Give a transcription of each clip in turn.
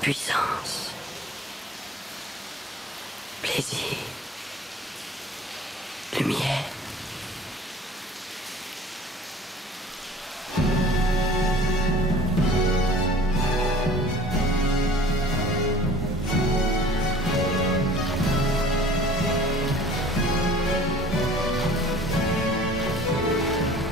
Puissance. Plaisir. Lumière.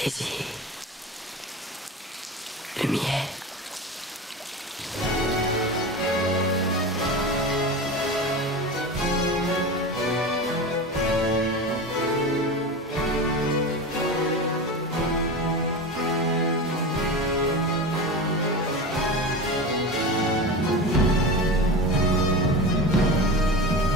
Plaisir. Lumière.